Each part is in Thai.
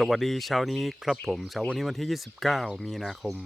สวัสดีเช้านี้ครับผมเช้าวันนี้วันที่ 29 มีนาคม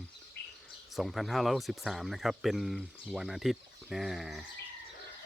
2563 นะครับ เป็นวันอาทิตย์นะ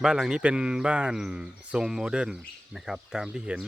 บ้านหลังนี้เป็นบ้านทรงโมเดิร์นนะครับ ตามที่เห็น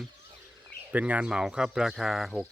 เป็นงานเหมาครับราคา 6 5 0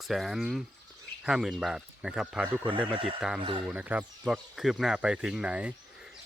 0 0 0 บาทนะครับพาทุกคนได้มาติดตามดูนะครับ ว่าคืบหน้าไปถึงไหน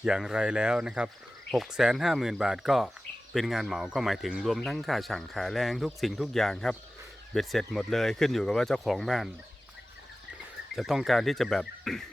อย่างไรแล้วนะครับ 6 5 0 0 0 0 บาทก็เป็นงานเหมาก็หมายถึงรวมทั้งค่าช่างค่าแรงทุกสิ่งทุกอย่างครับ เบ็ดเสร็จหมดเลยขึ้นอยู่กับว่าเจ้าของบ้าน จะต้องการที่จะแบบ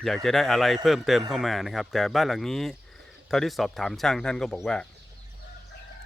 อยากจะได้อะไรเพิ่มเติมเข้ามานะครับ แต่บ้านหลังนี้เท่าที่สอบถามช่างท่านก็บอกว่า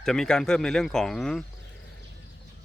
จะมีการเพิ่มในเรื่องของ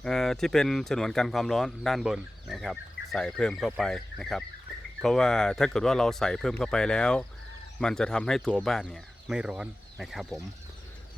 ออที่เป็นฉนวนกันความร้อนด้านบนนะครับ ใส่เพิ่มเข้าไปนะครับ เพราะว่าถ้าเกิดว่าเราใส่เพิ่มเข้าไปแล้ว มันจะทำให้ตัวบ้านเนี่ยไม่ร้อนนะครับผม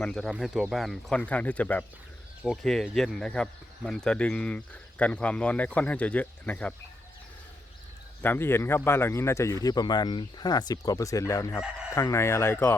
มันจะทำให้ตัวบ้านค่อนข้างที่จะแบบ โอเคเย็นนะครับ มันจะดึงกันความร้อนได้ค่อนข้างจะเยอะนะครับ ตามที่เห็นครับบ้านหลังนี้น่าจะอยู่ที่ประมาณ 50 กว่าเปอร์เซ็นต์แล้วนะครับ ข้างในอะไรก็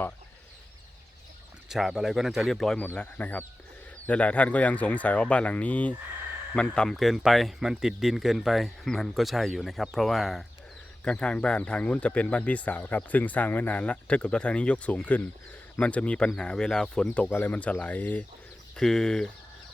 ฉาบอะไรก็น่าจะเรียบร้อยหมดแล้วนะครับหลายๆท่านก็ยังสงสัยว่าบ้านหลังนี้ มันต่ำเกินไป มันติดดินเกินไป มันก็ใช่อยู่นะครับ เพราะว่าข้างๆบ้านทางนู้นจะเป็นบ้านพี่สาวครับซึ่งสร้างไว้นานละถ้าเกิดว่าทางนี้ยกสูงขึ้น มันจะมีปัญหาเวลาฝนตกอะไรมันจะไหล คือ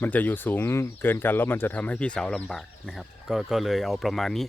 มันจะอยู่สูงเกินกันแล้วมันจะทำให้พี่สาวลำบากนะครับก็ก็เลยเอาประมาณนี้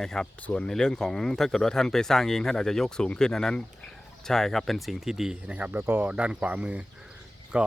นะครับ ส่วนในเรื่องของถ้าเกิดว่าท่านไปสร้างเองท่านอาจจะยกสูงขึ้นอันนั้นใช่ครับเป็นสิ่งที่ดีนะครับ แล้วก็ด้านขวามือก็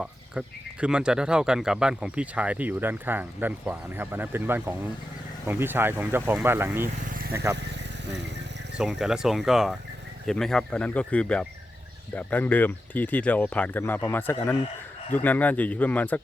คือมันจะเท่าๆกันกับบ้านของพี่ชายที่อยู่ด้านข้างด้านขวานะครับอันนั้นเป็นบ้านของของพี่ชายของเจ้าของบ้านหลังนี้นะครับทรงแต่ละทรงก็เห็นไหมครับ อันนั้นก็คือแบบแบบดั้งเดิมที่ที่เราผ่านกันมาประมาณสักอันนั้นยุคนั้นน่าจะอยู่ประมาณสัก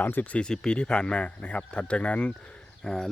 30-40 ปีที่ผ่านมานะครับถัดจากนั้น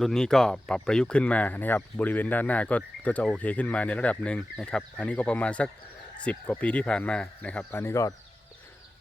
รุ่นนี้ก็ปรับประยุกต์ขึ้นมานะครับบริเวณด้านหน้าก็ก็จะโอเคขึ้นมาในระดับหนึ่งนะครับอันนี้ก็ประมาณสัก 10 กว่าปีที่ผ่านมานะครับอันนี้ก็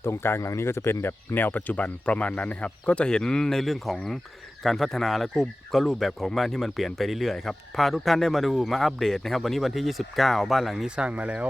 ตรงกลางหลังนี้ก็จะเป็นแบบแนวปัจจุบันประมาณนั้นนะครับ ก็จะเห็นในเรื่องของการพัฒนาและก็ก็รูปแบบของบ้านที่มันเปลี่ยนไปเรื่อยๆครับพาทุกท่านได้มาดูมาอัปเดตนะครับ วันนี้วันที่ 29 บ้านหลังนี้สร้างมาแล้ว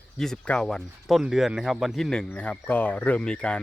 29 วัน ต้นเดือนนะครับวันที่1นะครับก็เริ่มมีการ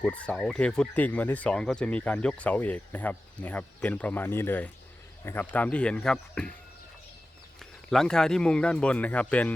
ขุดเสาเทฟุตติ้งวันที่ 2 ก็จะมีการยกเสาเอกนะครับนี่ครับ เป็นประมาณนี้เลยนะครับ ตามที่เห็นครับ หลังคาที่มุงด้านบนนะครับ เป็น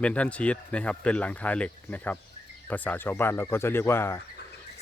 เบนทันชีตนะครับ เป็นหลังคาเหล็กนะครับ ภาษาชาวบ้านเราก็จะเรียกว่า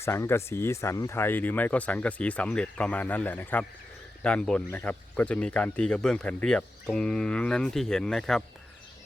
สังกะสีสันไทย หรือไม่ก็สังกะสีสำเร็จประมาณนั้นแหละนะครับ ด้านบนนะครับ ก็จะมีการตีกระเบื้องแผ่นเรียบ ตรงนั้นที่เห็นนะครับ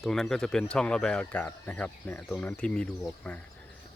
ตรงนั้นก็จะเป็นช่องระบายอากาศนะครับเนี่ยตรงนั้นที่มีรูออกมา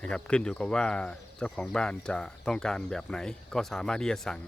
นะครับ ขึ้นอยู่กับว่า เจ้าของบ้านจะต้องการแบบไหน ก็สามารถที่จะสั่ง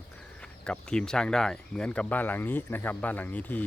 กับทีมช่างได้ เหมือนกับบ้านหลังนี้นะครับ บ้านหลังนี้ที่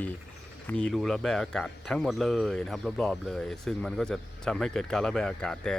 มีรูระบายอากาศทั้งหมดเลยนะครับรอบๆเลย ซึ่งมันก็จะทำให้เกิดการระบายอากาศแต่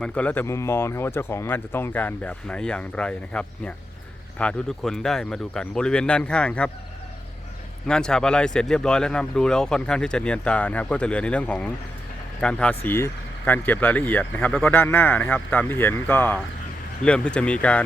มันก็แล้วแต่มุมมองนะครับว่าเจ้าของบ้านจะต้องการแบบไหนอย่างไรนะครับเนี่ยพาทุกๆคนได้มาดูกันบริเวณด้านข้างครับ งานฉาบอะไรเสร็จเรียบร้อยแล้วนับดูแล้วค่อนข้างที่จะเนียนตานะครับ ก็จะเหลือในเรื่องของการทาสีการเก็บรายละเอียดนะครับ แล้วก็ด้านหน้านะครับ ตามที่เห็นก็ เริ่มที่จะมีการ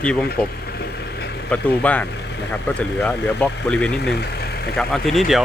ทีวงกบประตูบ้านนะครับ ก็จะเหลือเหลือบล็อกบริเวณนิดนึงนะครับเอาทีนี้เดี๋ยว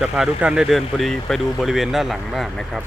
จะพาทุกท่านได้เดินไปดูบริเวณด้านหลังบ้างนะครับ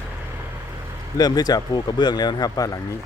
เริ่มที่จะปูกระเบื้องแล้วนะครับบ้านหลังนี้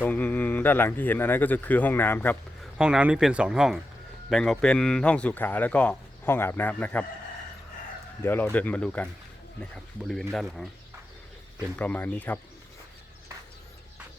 ตรงด้านหลังที่เห็นอันนั้นก็จะคือห้องน้ำครับ ห้องน้ำนี้เป็นสองห้อง แบ่งออกเป็นห้องสุขาแล้วก็ห้องอาบน้ำนะครับ เดี๋ยวเราเดินมาดูกันนะครับ บริเวณด้านหลังเป็นประมาณนี้ครับ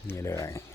นี่เลย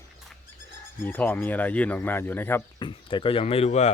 มีท่อมีอะไรยื่นออกมาอยู่นะครับ แต่ก็ยังไม่รู้ว่า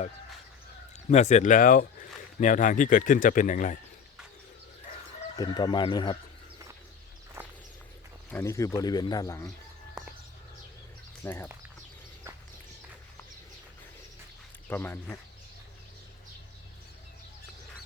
เมื่อเสร็จแล้ว แนวทางที่เกิดขึ้นจะเป็นอย่างไร เป็นประมาณนี้ครับ อันนี้คือบริเวณด้านหลังนะครับ ประมาณนี้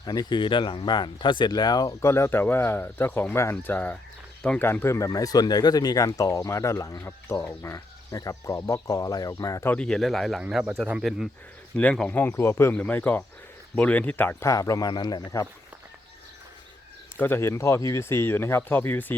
อันนี้คือด้านหลังบ้าน ถ้าเสร็จแล้วก็แล้วแต่ว่าเจ้าของบ้านจะต้องการเพิ่มแบบไหน ส่วนใหญ่ก็จะมีการต่อออกมาด้านหลังครับ ต่อออกมา นะครับก่อบล็อกก่ออะไรออกมา เท่าที่เห็นหลายๆหลังนะครับ อาจจะทำเป็นเรื่องของห้องครัวเพิ่มหรือไม่ก็บริเวณที่ตากผ้าประมาณนั้นแหละนะครับ ก็จะเห็นท่อ PVC อยู่นะครับ ท่อ PVC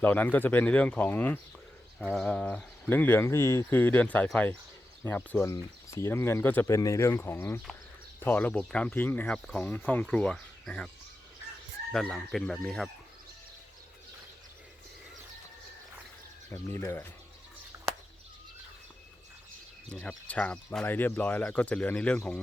เหล่านั้นก็จะเป็นในเรื่องของเอ่อเหลืองๆที่คือเดือนสายไฟนะครับ ส่วนสีน้ำเงินก็จะเป็นในเรื่องของท่อระบบน้ำทิ้งนะครับของห้องครัวนะครับ ด้านหลังเป็นแบบนี้ครับ แบบนี้เลย นี่ครับฉาบอะไรเรียบร้อยแล้วก็จะเหลือในเรื่องของ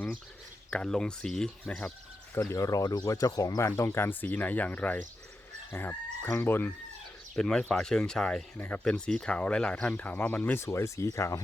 การลงสีนะครับ ก็เดี๋ยวรอดูว่าเจ้าของบ้านต้องการสีไหนอย่างไรนะครับ ข้างบนเป็นไม้ฝาเชิงชายนะครับ เป็นสีขาวหลาย ๆ ท่านถามว่ามันไม่สวยสีขาว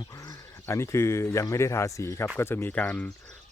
อันนี้คือยังไม่ได้ทาสีครับ ก็จะมีการ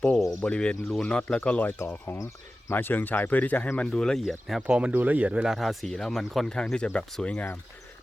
โป้บริเวณรูน็อตแล้วก็รอยต่อของไม้เชิงชายเพื่อที่จะให้มันดูละเอียดนะครับ พอมันดูละเอียดเวลาทาสีแล้วมันค่อนข้างที่จะแบบสวยงาม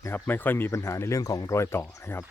นะครับ ไม่ค่อยมีปัญหาในเรื่องของรอยต่อนะครับ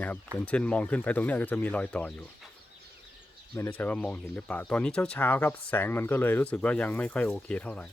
นะครับอย่างเช่นมองขึ้นไปตรงนี้ก็จะมีรอยต่ออยู่ ไม่แน่ใจว่ามองเห็นหรือเปล่า ตอนนี้เช้าๆครับ แสงมันก็เลยรู้สึกว่ายังไม่ค่อยโอเคเท่าไหร่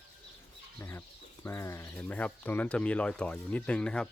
นะครับอ่าเห็นไหมครับ ตรงนั้นจะมีรอยต่ออยู่นิดนึงนะครับ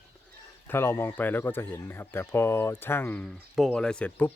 ถ้าเรามองไปแล้วก็จะเห็นนะครับ แต่พอช่างโป้อะไรเสร็จปุ๊บ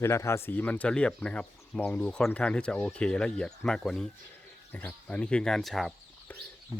เวลาทาสีมันจะเรียบนะครับ มองดูค่อนข้างที่จะโอเคละเอียดมากกว่านี้นะครับ อันนี้คืองานฉาบ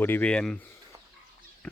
บริเวณ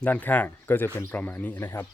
ด้านข้างก็จะเป็นประมาณนี้นะครับ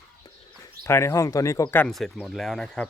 ภายในห้องตอนนี้ก็กั้นเสร็จหมดแล้วนะครับ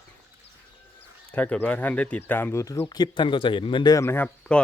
ถ้าเกิดว่าท่านได้ติดตามดูทุกคลิปท่านก็จะเห็นเหมือนเดิมนะครับ ก็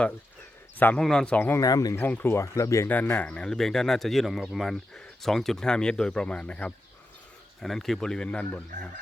สามห้องนอนสองห้องน้ำหนึ่งห้องครัวระเบียงด้านหน้านะระเบียงด้านหน้าจะยื่นออกมาประมาณ 2.5 เมตรโดยประมาณนะครับ อันนั้นคือบริเวณด้านบนนะครับ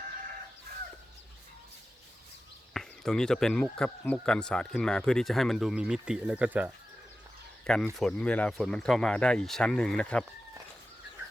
ตรงนี้จะเป็นมุกครับมุกกันศาสตร์ขึ้นมา เพื่อที่จะให้มันดูมีมิติแล้วก็จะกันฝนเวลาฝนมันเข้ามาได้อีกชั้นหนึ่งนะครับ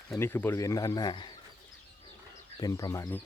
อันนี้คือบริเวณด้านหน้า เป็นประมาณนี้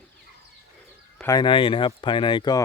ภายในนะครับภายในก็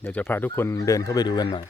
เดี๋ยวจะพาทุกคนเดินเข้าไปดูกันหน่อย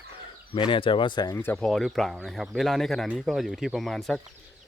ไม่แน่ใจว่าแสงจะพอหรือเปล่านะครับ เวลาในขณะนี้ก็อยู่ที่ประมาณสัก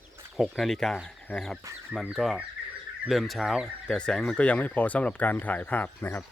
6นาฬิกานะครับ มันก็เริ่มเช้า แต่แสงมันก็ยังไม่พอสำหรับการถ่ายภาพนะครับ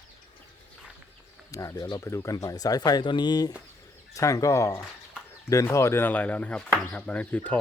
เดี๋ยวเราไปดูกันหน่อยสายไฟตัวนี้ช่างก็เดินท่อเดินอะไรแล้วนะครับนะครับอันนั้นคือท่อ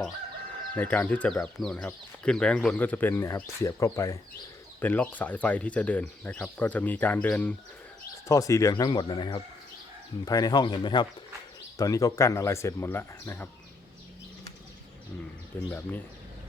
ในการที่จะแบบนู่นนะครับ ขึ้นไปข้างบนก็จะเป็นเนี่ยครับเสียบเข้าไป เป็นล็อกสายไฟที่จะเดินนะครับ ก็จะมีการเดินท่อสีเหลืองทั้งหมดนะครับ ภายในห้องเห็นไหมครับ ตอนนี้ก็กั้นอะไรเสร็จหมดแล้วนะครับอืมเป็นแบบนี้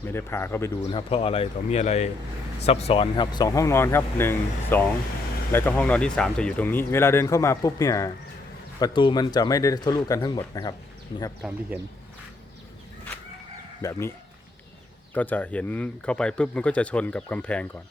ไม่ได้พาเข้าไปดูนะครับ เพราะอะไรต่อมีอะไรซับซ้อนครับสองห้องนอนครับหนึ่งสองแล้วก็ห้องนอนที่สามจะอยู่ตรงนี้ เวลาเดินเข้ามาปุ๊บเนี่ยประตูมันจะไม่ได้ทะลุกันทั้งหมดนะครับนี่ครับตามที่เห็น แบบนี้ ก็จะเห็นเข้าไปปุ๊บมันก็จะชนกับกำแพงก่อน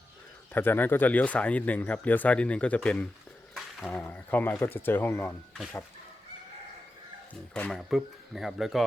ถัดจากนั้นก็จะเลี้ยวซ้ายนิดหนึ่งครับเลี้ยวซ้ายนิดหนึ่งก็จะเป็นเข้ามาก็จะเจอห้องนอนนะครับนี่เข้ามาปุ๊บนะครับ แล้วก็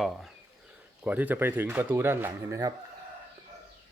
กว่าที่จะไปถึงประตูด้านหลังเห็นไหมครับ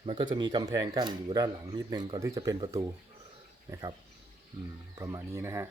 มันก็จะมีกำแพงกั้นอยู่ด้านหลังนิดหนึ่งก่อนที่จะเป็นประตูนะครับประมาณนี้นะฮะ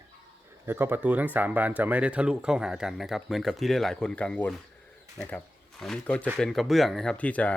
แล้วก็ประตูทั้ง 3 บานจะไม่ได้ทะลุเข้าหากันนะครับ เหมือนกับที่หลายๆคนกังวลนะครับ อันนี้ก็จะเป็นกระเบื้องนะครับที่จะ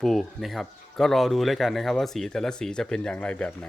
ปูนะครับ ก็รอดูแล้วกันนะครับ ว่าสีแต่ละสีจะเป็นอย่างไรแบบไหน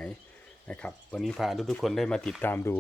นะครับวันนี้พาทุกๆคนได้มาติดตามดู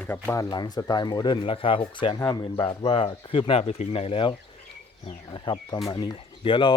นะครับบ้านหลังสไตล์โมเดิร์นราคา 650,000 บาทว่าคืบหน้าไปถึงไหนแล้วนะครับประมาณนี้เดี๋ยวเรา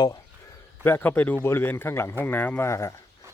แวะเข้าไปดูบริเวณข้างหลังห้องน้ำว่า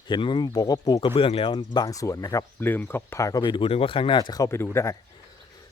เห็นมันบอกว่าปูกระเบื้องแล้วบางส่วนนะครับ ลืมเขาพาเข้าไปดูนึกว่าข้างหน้าจะเข้าไปดูได้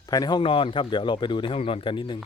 ภายในห้องนอนครับ เดี๋ยวเราไปดูในห้องนอนกันนิดนึง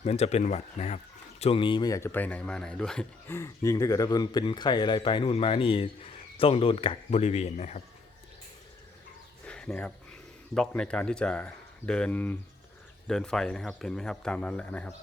เหมือนจะเป็นหวัดนะครับ ช่วงนี้ไม่อยากจะไปไหนมาไหนด้วย ยิ่งถ้าเกิดว่าเป็นเป็นไข้อะไรไปนู่นมานี่ต้องโดนกักบริเวณนะครับนี่ครับบล็อกในการที่จะเดินเดินไฟนะครับเห็นไหมครับตามนั้นแหละนะครับ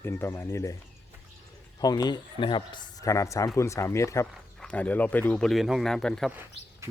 เป็นประมาณนี้เลย ห้องนี้นะครับขนาด3คูณ3เมตรครับเดี๋ยวเราไปดูบริเวณห้องน้ำกันครับ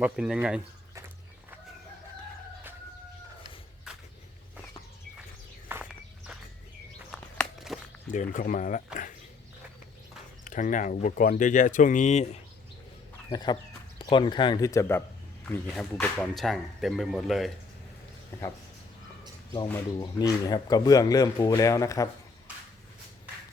ว่าเป็นยังไง เดินเข้ามาแล้วข้างหน้าอุปกรณ์เยอะแยะช่วงนี้นะครับ ค่อนข้างที่จะแบบนี่ครับอุปกรณ์ช่างเต็มไปหมดเลยนะครับ ลองมาดูนี่ครับกระเบื้องเริ่มปูแล้วนะครับ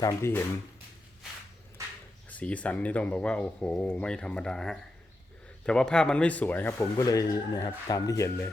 ตามที่เห็น สีสันนี่ต้องบอกว่าโอ้โหไม่ธรรมดาฮะแต่ว่าภาพมันไม่สวยครับ ผมก็เลยเนี่ยครับตามที่เห็นเลย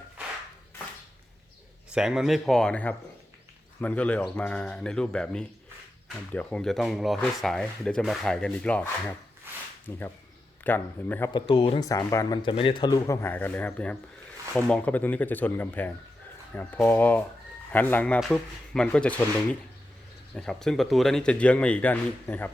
แสงมันไม่พอนะครับ มันก็เลยออกมาในรูปแบบนี้ เดี๋ยวคงจะต้องรอสาย เดี๋ยวจะมาถ่ายกันอีกรอบนะครับนี่ครับกันเห็นไหมครับประตูทั้งสามบานมันจะไม่ได้ทะลุเข้าหากันเลยครับนี่ครับพอมองเข้าไปตรงนี้ก็จะชนกำแพงนะครับพอหันหลังมาปุ๊บมันก็จะชนตรงนี้นะครับซึ่งประตูด้านนี้จะเยื้องมาอีกด้านนี้นะครับ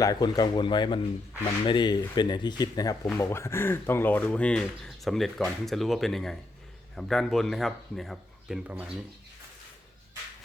หลายๆคนกังวลไว้มันมันไม่ได้เป็นอย่างที่คิดนะครับ ผมบอกว่าต้องรอดูให้สำเร็จก่อนถึงจะรู้ว่าเป็นยังไงครับด้านบนนะครับเนี่ยครับเป็นประมาณนี้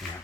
นะครับ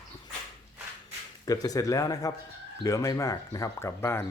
กือบจะเสร็จแล้วนะครับ เหลือไม่มากนะครับกับบ้าน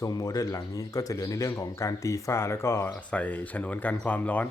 ทรงโมเดิร์นหลังนี้ก็จะเหลือในเรื่องของการตีฝ้าแล้วก็ใส่ฉนวนกันความร้อน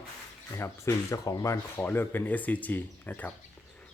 นะครับ ซึ่งเจ้าของบ้านขอเลือกเป็น SCG นะครับ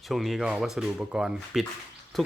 ช่วงนี้ก็วัสดุอุปกรณ์ปิด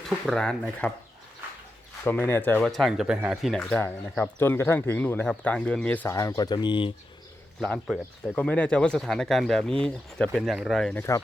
ทุกๆร้านนะครับ ก็ไม่แน่ใจว่าช่างจะไปหาที่ไหนได้นะครับ จนกระทั่งถึงนู่นนะครับกลางเดือนเมษายนกว่าจะมีร้านเปิด แต่ก็ไม่แน่ใจว่าสถานการณ์แบบนี้จะเป็นอย่างไรนะครับ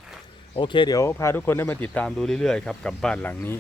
โอเค เดี๋ยวพาทุกคนได้มาติดตามดูเรื่อยๆครับกับบ้านหลังนี้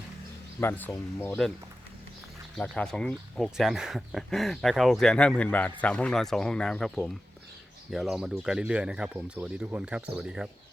บ้านทรงโมเดิร์นราคา2 6แสนราคาหกแสนห้าหมื่นบาทสามห้องนอนสองห้องน้ำครับผม เดี๋ยวเรามาดูกันเรื่อยๆนะครับผมสวัสดีทุกคนครับ สวัสดีครับ